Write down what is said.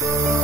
Bye.